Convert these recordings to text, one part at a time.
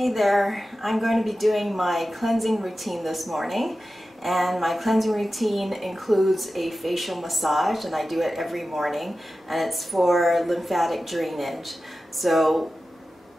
Hey there, I'm going to be doing my cleansing routine this morning and my cleansing routine includes a facial massage and I do it every morning and it's for lymphatic drainage. So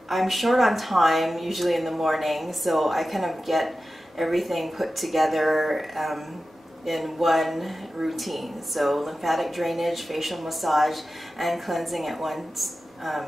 I'm short on time usually in the morning so I kind of get everything put together um, in one routine. So lymphatic drainage, facial massage, and cleansing at once um,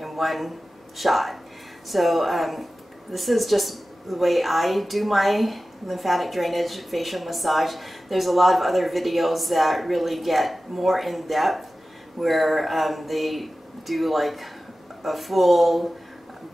in one shot. So um, this is just the way I do my lymphatic drainage facial massage. There's a lot of other videos that really get more in depth where um, they do like a full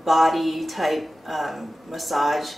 body type um, massage.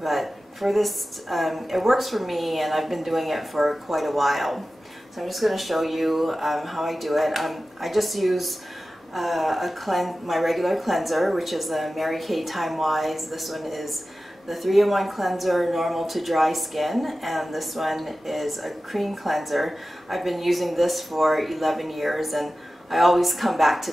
But for this um, it works for me and I've been doing it for quite a while. So I'm just going to show you um, how I do it. Um, I just use uh, a clean my regular cleanser which is the Mary Kay Timewise. This one is the 3-in-1 cleanser normal to dry skin and this one is a cream cleanser. I've been using this for 11 years and I always come back to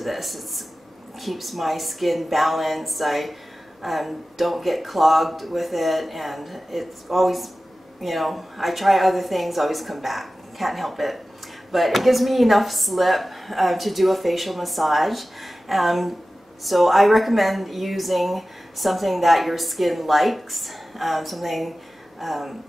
this. It keeps my skin balanced. I um, don't get clogged with it and it's always you know I try other things always come back. Can't help it but it gives me enough slip uh, to do a facial massage um, so I recommend using something that your skin likes um, something um,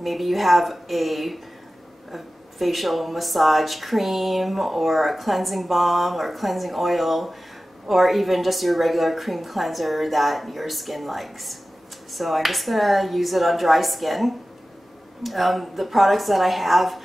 maybe you have a, a facial massage cream or a cleansing balm or cleansing oil or even just your regular cream cleanser that your skin likes. So I'm just going to use it on dry skin. Um, the products that I have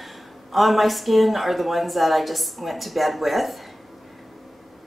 on my skin are the ones that I just went to bed with.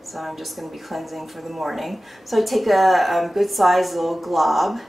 So I'm just going to be cleansing for the morning. So I take a um, good sized little glob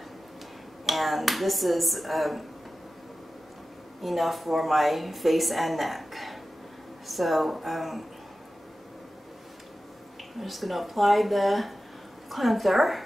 and this is um, enough for my face and neck. So um, I'm just going to apply the cleanser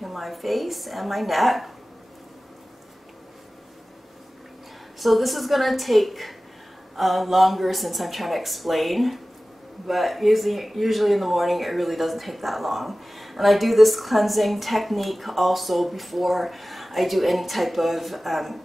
to my face and my neck. So this is going to take uh, longer since I'm trying to explain, but usually, usually in the morning it really doesn't take that long. And I do this cleansing technique also before I do any type of um,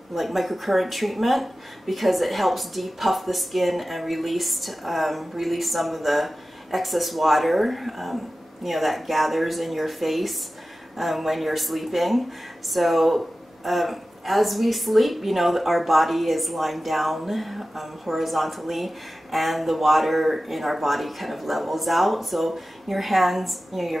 like microcurrent treatment because it helps depuff the skin and release um, release some of the excess water um, you know that gathers in your face um, when you're sleeping so um, as we sleep, you know, our body is lying down um, horizontally and the water in our body kind of levels out. So your hands, you know, your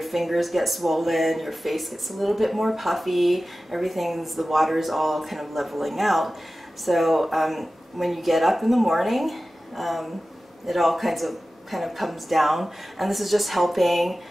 fingers get swollen, your face gets a little bit more puffy, everything's, the water is all kind of leveling out. So um, when you get up in the morning, um, it all kinds of kind of comes down and this is just helping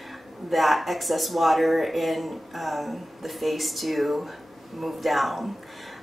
that excess water in um, the face to move down.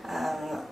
Um,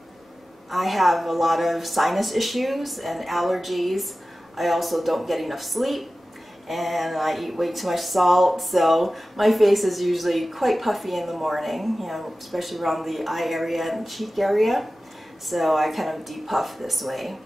I have a lot of sinus issues and allergies. I also don't get enough sleep and I eat way too much salt so my face is usually quite puffy in the morning you know especially around the eye area and cheek area so I kind of depuff this way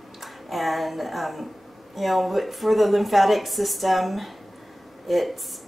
and um, you know for the lymphatic system it's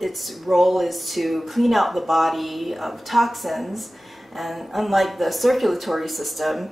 its role is to clean out the body of toxins and unlike the circulatory system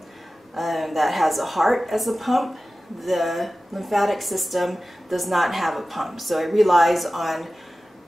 um, that has a heart as a pump, the lymphatic system does not have a pump. So it relies on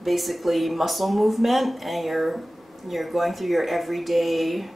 basically muscle movement and you're, you're going through your everyday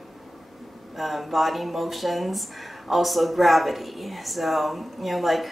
um, body motions, also gravity. So, you know, like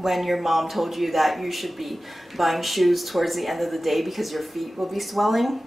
when your mom told you that you should be buying shoes towards the end of the day because your feet will be swelling.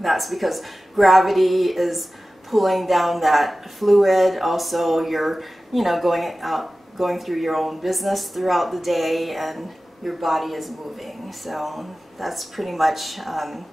That's because gravity is pulling down that fluid. Also, you're, you know, going out, going through your own business throughout the day and your body is moving. So that's pretty much um,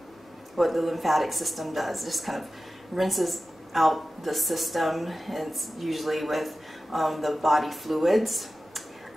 what the lymphatic system does. Just kind of rinses out the system. It's usually with um, the body fluids.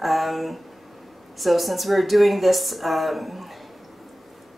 Um, so since we're doing this um,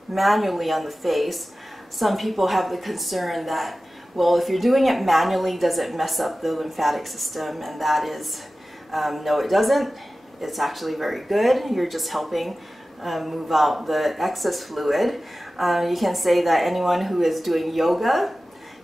manually on the face, some people have the concern that, well, if you're doing it manually, does it mess up the lymphatic system? And that is, um, no, it doesn't. It's actually very good. You're just helping uh, move out the excess fluid. Uh, you can say that anyone who is doing yoga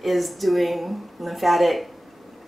is doing lymphatic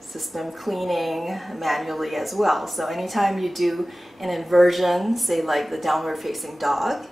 system cleaning manually as well. So anytime you do an inversion, say like the downward facing dog,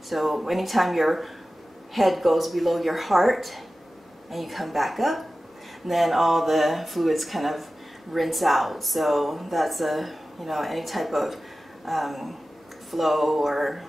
so anytime your head goes below your heart and you come back up, then all the fluids kind of rinse out. So that's a, you know, any type of um, flow or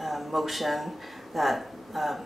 uh, motion that um,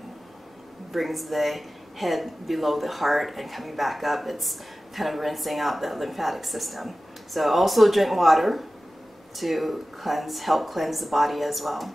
brings the head below the heart and coming back up. It's kind of rinsing out the lymphatic system. So also drink water to cleanse, help cleanse the body as well.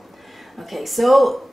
Okay, so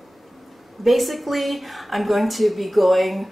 basically I'm going to be going,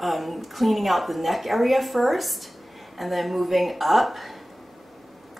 um, cleaning out the neck area first and then moving up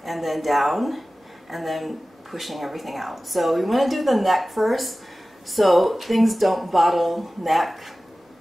and then down and then pushing everything out. So we want to do the neck first so things don't bottle neck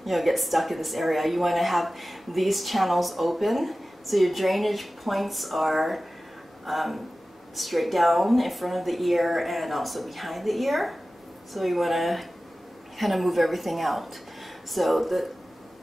you know, get stuck in this area. You want to have these channels open so your drainage points are um, straight down in front of the ear and also behind the ear. So you want to kind of move everything out. So the,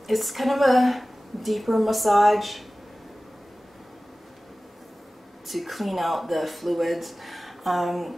it's kind of a deeper massage to clean out the fluids. Um,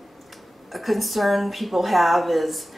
a concern people have is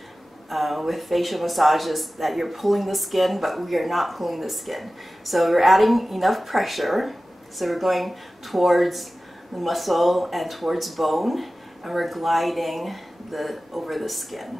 uh, with facial massages that you're pulling the skin, but we are not pulling the skin. So we're adding enough pressure. So we're going towards the muscle and towards bone, and we're gliding the over the skin.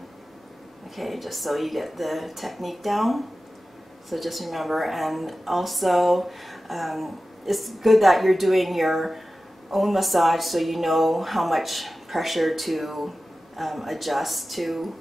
Okay, just so you get the technique down. So just remember, and also um, it's good that you're doing your own massage so you know how much pressure to um, adjust to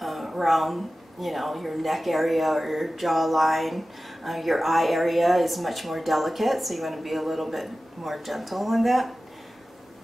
uh, around you know your neck area or your jawline. Uh, your eye area is much more delicate, so you want to be a little bit more gentle on that.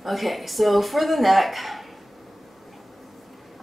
Okay, so for the neck,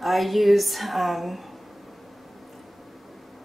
I use um,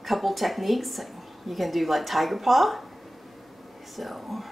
a couple techniques. You can do like tiger paw. So,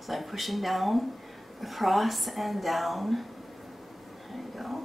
so I'm pushing down, across and down. There you go.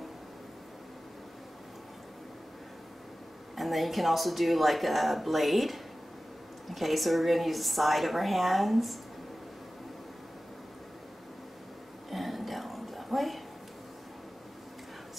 And then you can also do like a blade. Okay, so we're going to use the side of our hands. And down that way.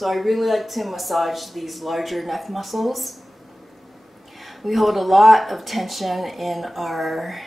So I really like to massage these larger neck muscles. We hold a lot of tension in our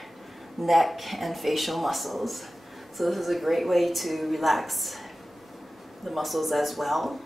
neck and facial muscles. So this is a great way to relax the muscles as well.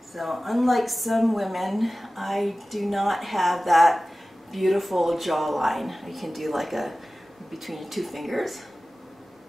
So unlike some women, I do not have that beautiful jawline. You can do like a between two fingers,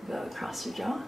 go across your jaw.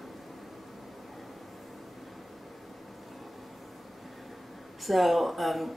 So um,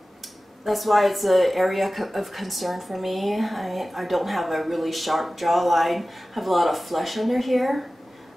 that's why it's an area of concern for me. I, I don't have a really sharp jawline. I have a lot of flesh under here,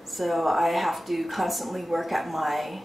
so I have to constantly work at my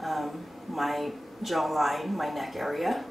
um, my jawline, my neck area.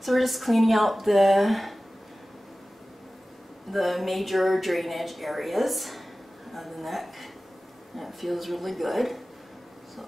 So we're just cleaning out the the major drainage areas of the neck. And it feels really good. So,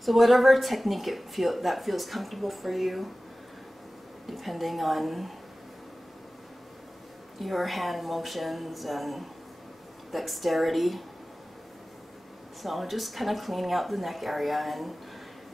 so whatever technique it feel that feels comfortable for you, depending on your hand motions and dexterity. So just kind of cleaning out the neck area and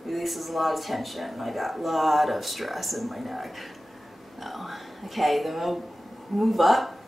releases a lot of tension. I got a lot of stress in my neck. Okay, then we'll move up.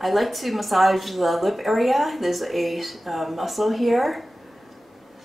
I like to massage the lip area. There's a uh, muscle here.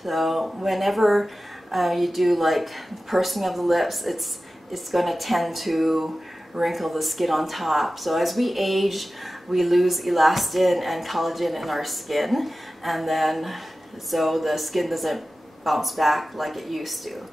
So whenever uh, you do like pursing of the lips, it's it's going to tend to wrinkle the skin on top. So as we age, we lose elastin and collagen in our skin and then so the skin doesn't bounce back like it used to.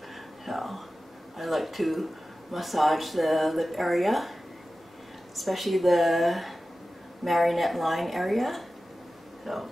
So I like to massage the lip area, especially the marionette line area. So,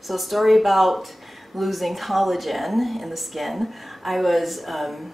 so story about losing collagen in the skin. I was um,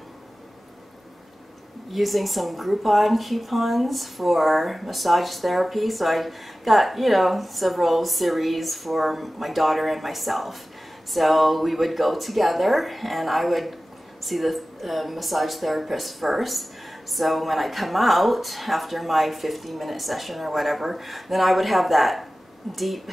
using some Groupon coupons for massage therapy. So I got, you know, several series for my daughter and myself. So we would go together and I would see the uh, massage therapist first. So when I come out after my 50 minute session or whatever, then I would have that deep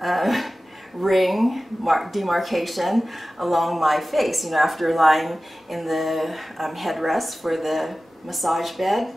uh, ring demarcation along my face, you know, after lying in the um, headrest for the massage bed.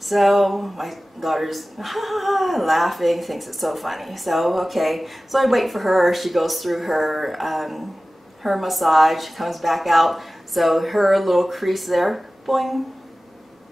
So my daughter's laughing, thinks it's so funny. So okay, so I wait for her. She goes through her um, her massage, comes back out. So her little crease there, boing,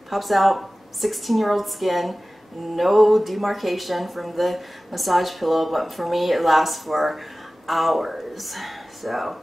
pops out. 16 year old skin, no demarcation from the massage pillow, but for me it lasts for hours. So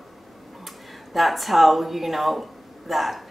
that's how you know that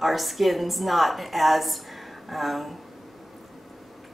our skin's not as um,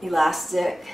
elastic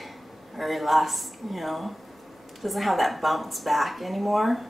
or elast, you know, doesn't have that bounce back anymore.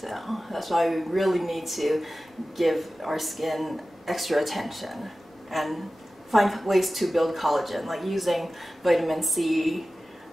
So that's why we really need to give our skin extra attention and find ways to build collagen, like using vitamin C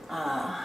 uh,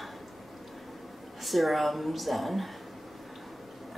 serums and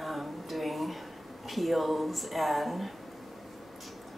um, doing peels and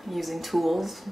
using tools,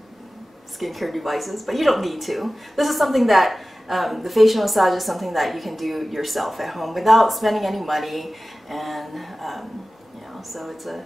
skincare devices, but you don't need to. This is something that um, the facial massage is something that you can do yourself at home without spending any money, and um, you know, so it's a.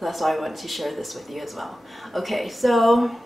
That's why I wanted to share this with you as well. Okay, so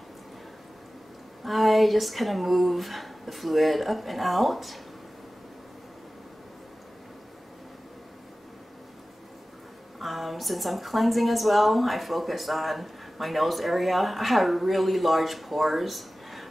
I just kind of move the fluid up and out. Um, since I'm cleansing as well, I focus on my nose area. I have really large pores,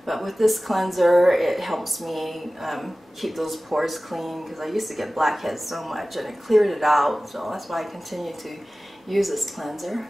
but with this cleanser, it helps me um, keep those pores clean because I used to get blackheads so much and it cleared it out. So that's why I continue to use this cleanser.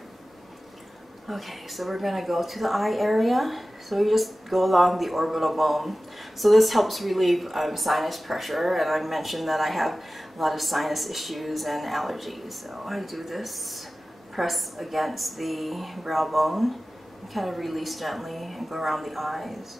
Okay, so we're going to go to the eye area. So we just go along the orbital bone. So this helps relieve um, sinus pressure, and I mentioned that I have a lot of sinus issues and allergies. So I do this, press against the brow bone, kind of release gently and go around the eyes.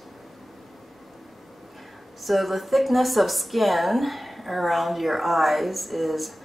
So the thickness of skin around your eyes is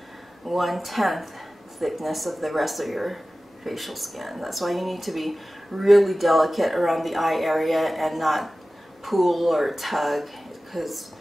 one-tenth thickness of the rest of your facial skin. That's why you need to be really delicate around the eye area and not pull or tug because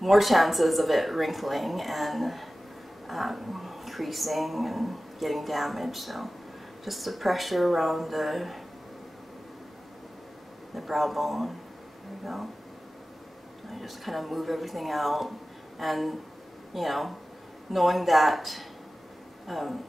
more chances of it wrinkling and um, creasing and getting damaged. So just the pressure around the, the brow bone. There you go. I just kind of move everything out and you know knowing that um,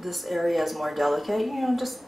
this area is more delicate, you know, just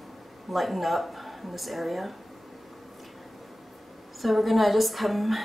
lighten up in this area. So we're going to just come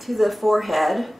to the forehead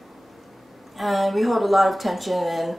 and we hold a lot of tension in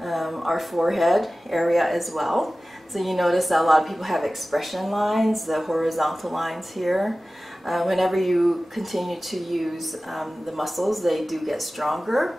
um, our forehead area as well. So you notice that a lot of people have expression lines, the horizontal lines here. Uh, whenever you continue to use um, the muscles, they do get stronger.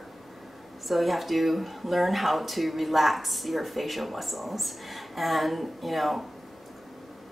So you have to learn how to relax your facial muscles. And, you know,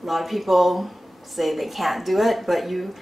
a lot of people say they can't do it, but you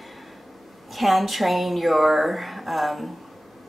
can train your um,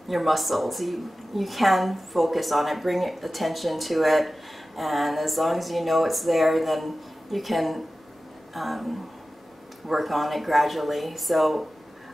your muscles. You you can focus on it, bring attention to it, and as long as you know it's there, then you can um, work on it gradually. So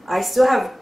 I still have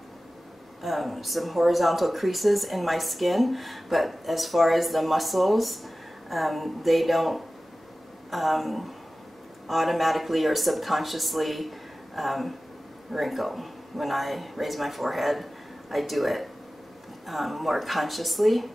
um, some horizontal creases in my skin, but as far as the muscles, um, they don't um, automatically or subconsciously um, wrinkle. When I raise my forehead, I do it um, more consciously.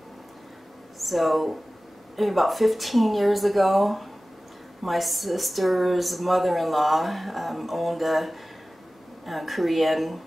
So about 15 years ago, my sister's mother-in-law um, owned a, a Korean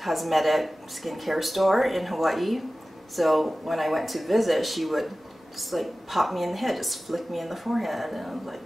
cosmetic skincare store in Hawaii. So when I went to visit, she would just like pop me in the head, just flick me in the forehead. And I was like,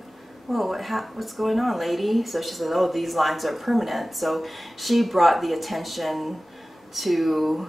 whoa, what what's going on, lady? So she said, oh, these lines are permanent. So she brought the attention to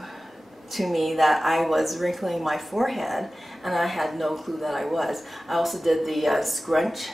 to me that I was wrinkling my forehead and I had no clue that I was. I also did the uh, scrunch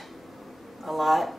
a lot,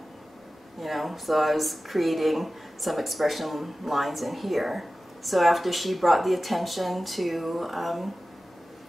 you know, so I was creating some expression lines in here. So after she brought the attention to um,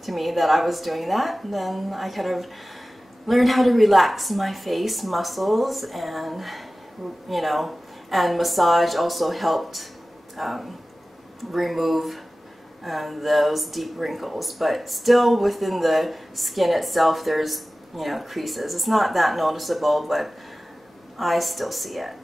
to me that I was doing that, then I kind of learned how to relax my face muscles and you know and massage also helped um, remove um, those deep wrinkles. But still within the skin itself there's you know creases. It's not that noticeable but I still see it.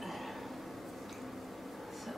So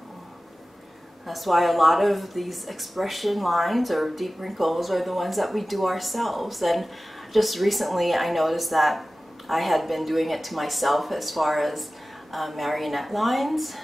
that's why a lot of these expression lines or deep wrinkles are the ones that we do ourselves. And just recently I noticed that I had been doing it to myself as far as uh, marionette lines.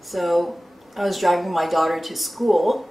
So I was driving my daughter to school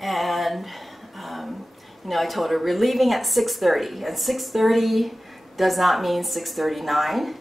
and um, you know I told her we're leaving at 6:30 and 6:30 does not mean 6:39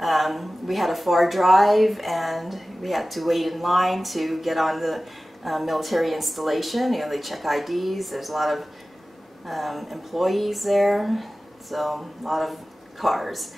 um, we had a far drive and we had to wait in line to get on the uh, military installation. You know they check IDs there's a lot of um, employees there. So a lot of cars.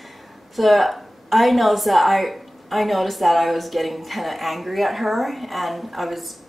So I noticed that I I noticed that I was getting kind of angry at her and I was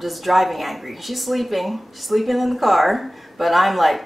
just driving angry. She's sleeping, she's sleeping in the car, but I'm like,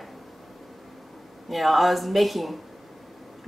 you know, I was making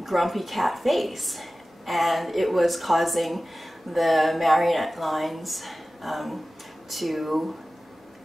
grumpy cat face. And it was causing the marionette lines um, to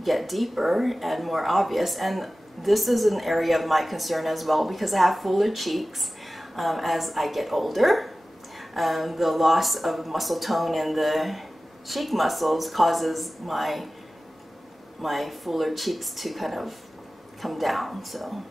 get deeper and more obvious. And this is an area of my concern as well because I have fuller cheeks um, as I get older. Um, the loss of muscle tone in the cheek muscles causes my my fuller cheeks to kind of come down so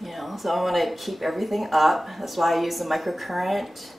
you know so I want to keep everything up that's why I use the microcurrent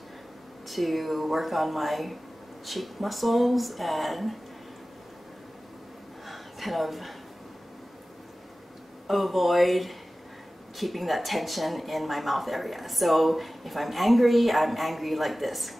to work on my cheek muscles and kind of avoid keeping that tension in my mouth area. So if I'm angry, I'm angry like this.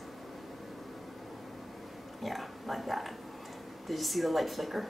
Yeah, like that. Did you see the light flicker?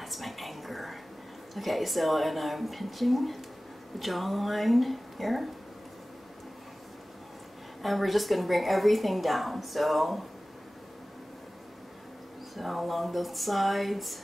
That's my anger. Okay, so, and I'm pinching the jawline here. And we're just going to bring everything down. So, so along those sides,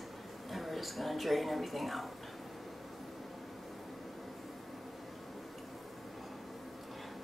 and we're just going to drain everything out.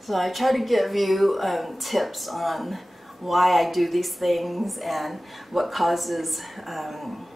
So I try to give you um, tips on why I do these things and what causes, um,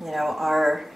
you know, our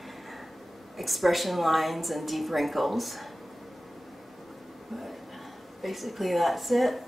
expression lines and deep wrinkles. But basically that's it.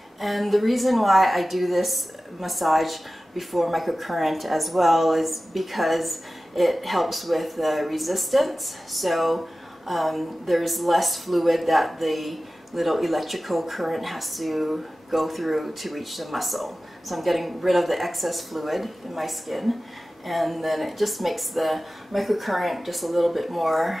And the reason why I do this massage before microcurrent as well is because it helps with uh, resistance. So um, there's less fluid that the little electrical current has to go through to reach the muscle. So I'm getting rid of the excess fluid in my skin and then it just makes the microcurrent just a little bit more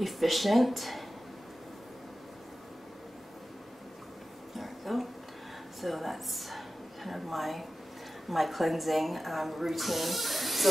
efficient. There we go. So that's kind of my my cleansing um, routine. So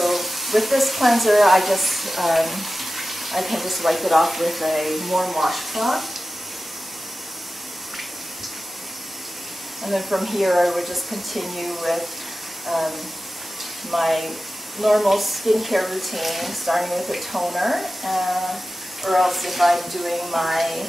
with this cleanser I just um, I can just wipe it off with a warm washcloth. And then from here I would just continue with um, my normal skincare routine, starting with a toner, uh, or else if I'm doing my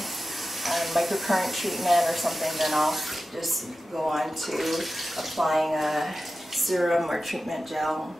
uh, microcurrent treatment or something, then I'll just go on to applying a serum or treatment gel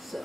So,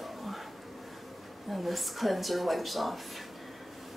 And this cleanser wipes off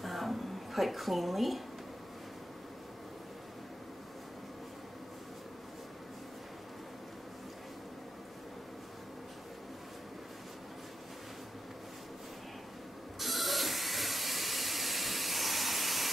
um, quite cleanly.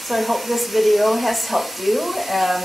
So I hope this video has helped you. Um,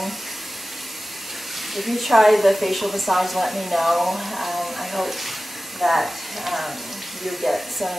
if you try the facial massage, let me know. Um, I hope that um, you get some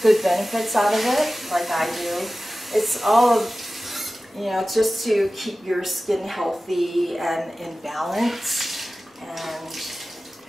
good benefits out of it, like I do. It's all you know, it's just to keep your skin healthy and in balance. And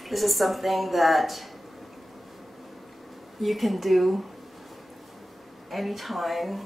this is something that you can do anytime.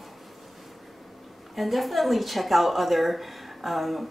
And definitely check out other um,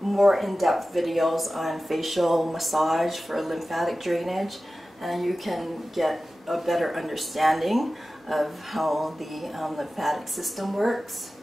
more in-depth videos on facial massage for lymphatic drainage and you can get a better understanding of how the um, lymphatic system works.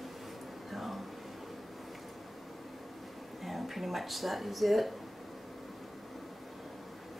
So, and pretty much that is it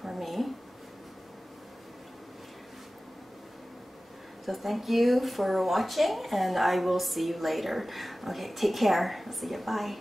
for me. So thank you for watching and I will see you later. Okay, take care. I'll see you. Bye.